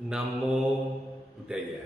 Namo Buddhaya.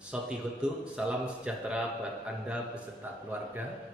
Sotihotu, salam sejahtera buat Anda beserta keluarga.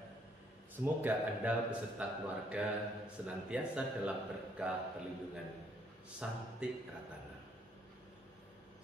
Semoga Anda beserta keluarga senantiasa dalam berkah perlindungan. Santik Ratana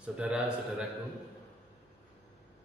Saudara-saudaraku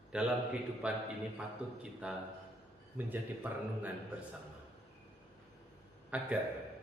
Dalam kehidupan ini patut kita menjadi perenungan bersama. Agar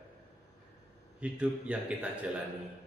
hidup yang kita jalani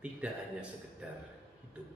tidak hanya sekedar hidup.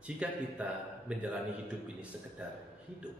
Jika kita menjalani hidup ini sekedar hidup,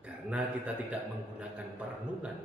karena kita tidak menggunakan perenungan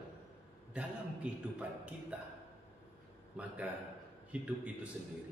dalam kehidupan kita, maka hidup itu sendiri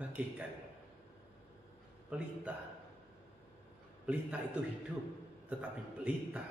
bagaikan pelita. Pelita itu hidup, tetapi pelita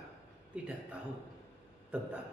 tidak tahu tentang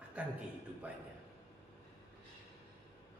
akan kehidupannya.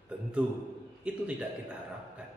Tentu itu tidak kita harapkan.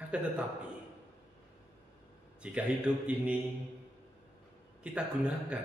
Akan tetapi, jika hidup ini kita gunakan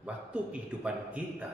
waktu kehidupan kita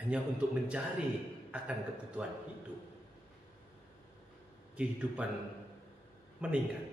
hanya untuk mencari akan kebutuhan hidup, kehidupan meningkat.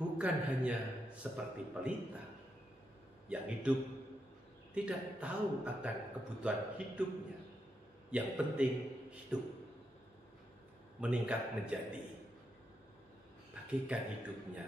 Bukan hanya seperti pelita yang hidup tidak tahu akan kebutuhan hidupnya. Yang penting hidup. Meningkat menjadi bagikan hidupnya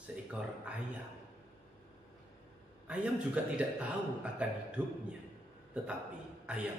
seekor ayam. Ayam juga tidak tahu akan hidupnya, tetapi ayam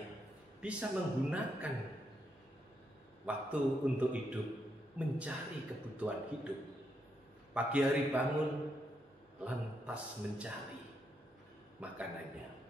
bisa menggunakan waktu untuk hidup mencari kebutuhan hidup. Pagi hari bangun lantas mencari makanannya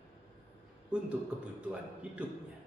untuk kebutuhan hidupnya.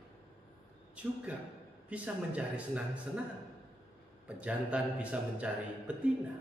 Juga bisa mencari senang-senang. Pejantan bisa mencari betina.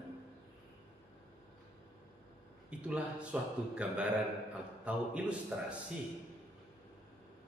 Itulah suatu gambaran atau ilustrasi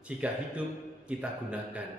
jika hidup kita gunakan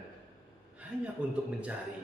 hanya untuk mencari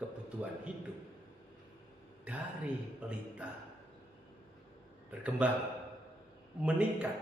kebutuhan hidup dari pelita berkembang meningkat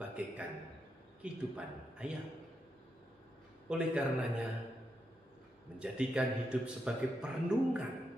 bagaikan kehidupan ayam. Oleh karenanya, menjadikan hidup sebagai perenungan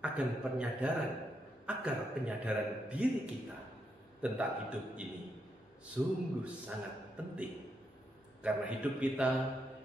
akan penyadaran, agar penyadaran diri kita tentang hidup ini sungguh sangat penting. Karena hidup kita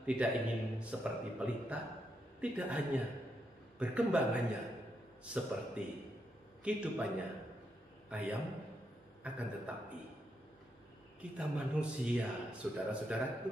tidak ingin seperti pelita, tidak hanya berkembang hanya seperti kehidupannya ayam, akan tetapi kita manusia, saudara-saudaraku.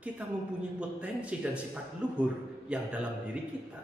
Kita mempunyai potensi dan sifat luhur yang dalam diri kita.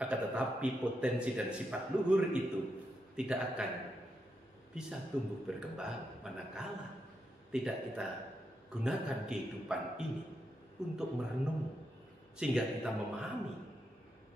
Akan tetapi potensi dan sifat luhur itu tidak akan bisa tumbuh berkembang manakala tidak kita gunakan kehidupan ini untuk merenung sehingga kita memahami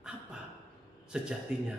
apa sejatinya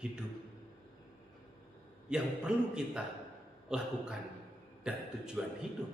hidup yang perlu kita lakukan dan tujuan hidup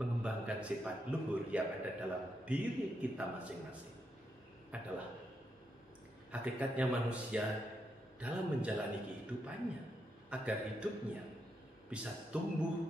mengembangkan sifat luhur yang ada dalam diri kita masing-masing adalah hakikatnya manusia dalam menjalani kehidupannya agar hidupnya bisa tumbuh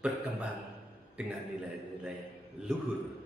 berkembang dengan nilai-nilai luhur.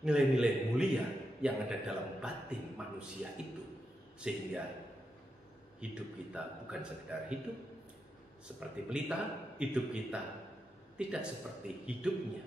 Nilai-nilai mulia yang ada dalam batin manusia itu. Sehingga hidup kita bukan sekedar hidup seperti pelita, hidup kita tidak seperti hidupnya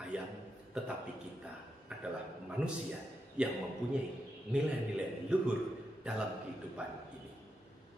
ayam, tetapi kita adalah manusia yang mempunyai nilai-nilai luhur dalam kehidupan ini.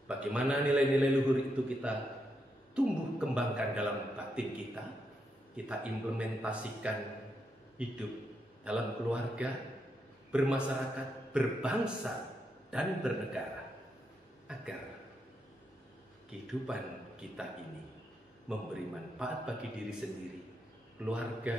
Bagaimana nilai-nilai luhur itu kita tumbuh kembangkan dalam batin kita, kita implementasikan hidup dalam keluarga, bermasyarakat, berbangsa, dan bernegara agar kehidupan kita ini memberi manfaat bagi diri sendiri, keluarga,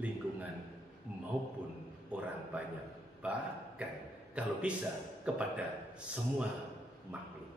lingkungan, maupun orang banyak, bahkan kalau bisa kepada semua makhluk.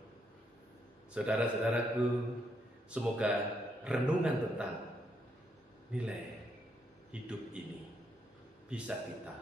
Saudara-saudaraku, semoga renungan tentang nilai hidup ini bisa kita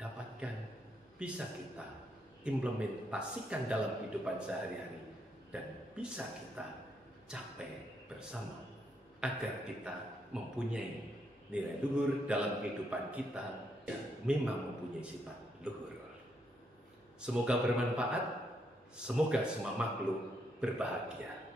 dapatkan, bisa kita implementasikan dalam kehidupan sehari-hari dan bisa kita capai bersama agar kita mempunyai nilai luhur dalam kehidupan kita memang mempunyai sifat luhur. Semoga bermanfaat, semoga semua makhluk berbahagia.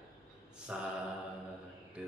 Satu